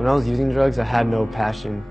When I was using drugs, I had no passion.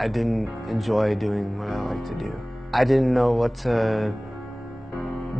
I didn't enjoy doing what I like to do. I didn't know what to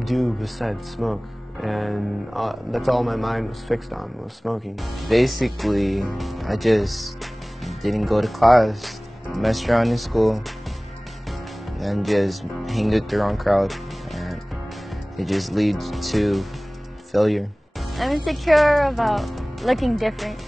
do besides smoke, and uh, that's all my mind was fixed on was smoking. Basically, I just didn't go to class, messed around in school, and just hanged with the wrong crowd, and it just leads to failure. I'm insecure about looking different.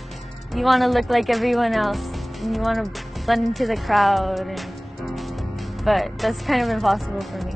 You want to look like everyone else, and you want to blend into the crowd, and, but that's kind of impossible for me.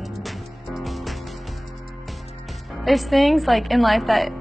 There's things like in life that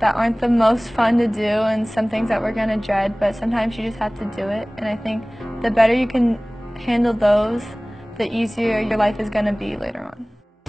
that aren't the most fun to do and some things that we're gonna dread, but sometimes you just have to do it. And I think the better you can handle those, the easier your life is gonna be later on.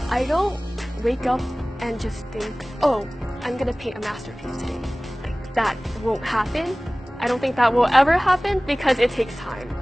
I don't wake up and just think, oh, I'm gonna paint a masterpiece today. Like, that won't happen. I don't think that will ever happen because it takes time.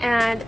And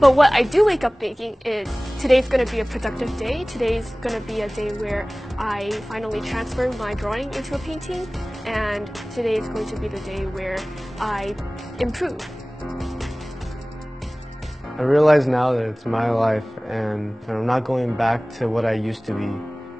but what I do wake up thinking is today's going to be a productive day. Today's going to be a day where I finally transfer my drawing into a painting. And today is going to be the day where I improve. I realize now that it's my life and I'm not going back to what I used to be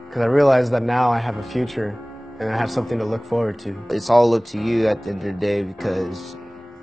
because I realize that now I have a future and I have something to look forward to. It's all up to you at the end of the day because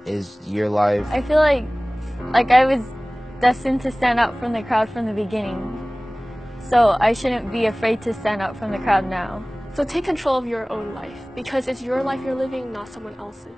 it's your life. I feel like like I was destined to stand out from the crowd from the beginning. So I shouldn't be afraid to stand out from the crowd now. So take control of your own life because it's your life you're living, not someone else's.